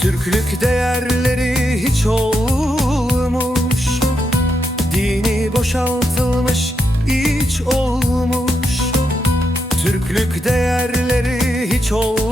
Türklük değerleri hiç olmuş. Dini boşaltılmış iç olmuş. Türklük değerleri hiç olmuş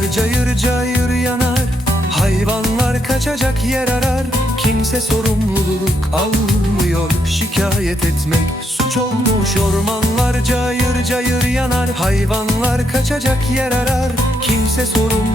Ormanlar cayır cayır yanar. Hayvanlar kaçacak yer arar. Kimse sorumluluk almıyor Şikayet etmek suç olmuş. Ormanlar cayır cayır yanar. Hayvanlar kaçacak yer arar. Kimse sorumluluk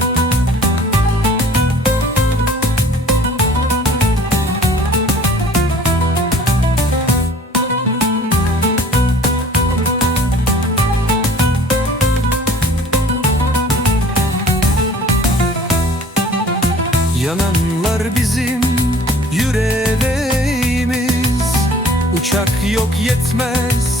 yok yetmez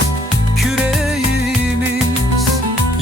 küreğimiz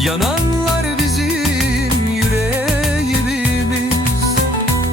Yananlar bizim yüreğimiz.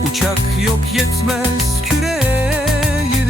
Uçak yok yetmez küreğimiz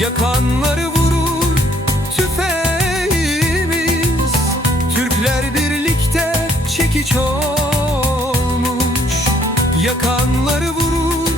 Yakanları vurur tüfeğimiz. Türkler birlikte çekiç Yakanları vurur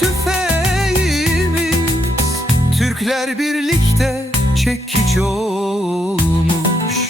tüfeğimiz. Türkler birlikte çekiç olmuş.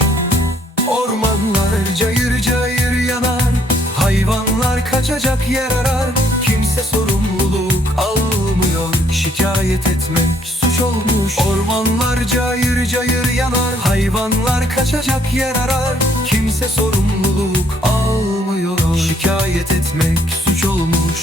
Ormanlar cayır cayır yanar Hayvanlar kaçacak yer arar. Kimse sorumluluk almıyor Şikayet etmek suç olmuş. Ormanlar cayır cayır yanar Hayvanlar kaçacak yer arar. Kimse sorumluluk almıyor Şikayet etmek suç olmuş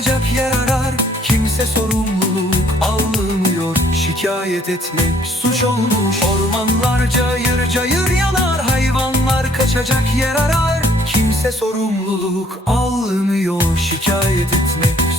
Kaçacak yer arar Kimse sorumluluk almıyor. Şikayet etmek suç olmuş. Ormanlar cayır cayır yanar Hayvanlar kaçacak yer arar. Kimse sorumluluk almıyor. Şikayet etmek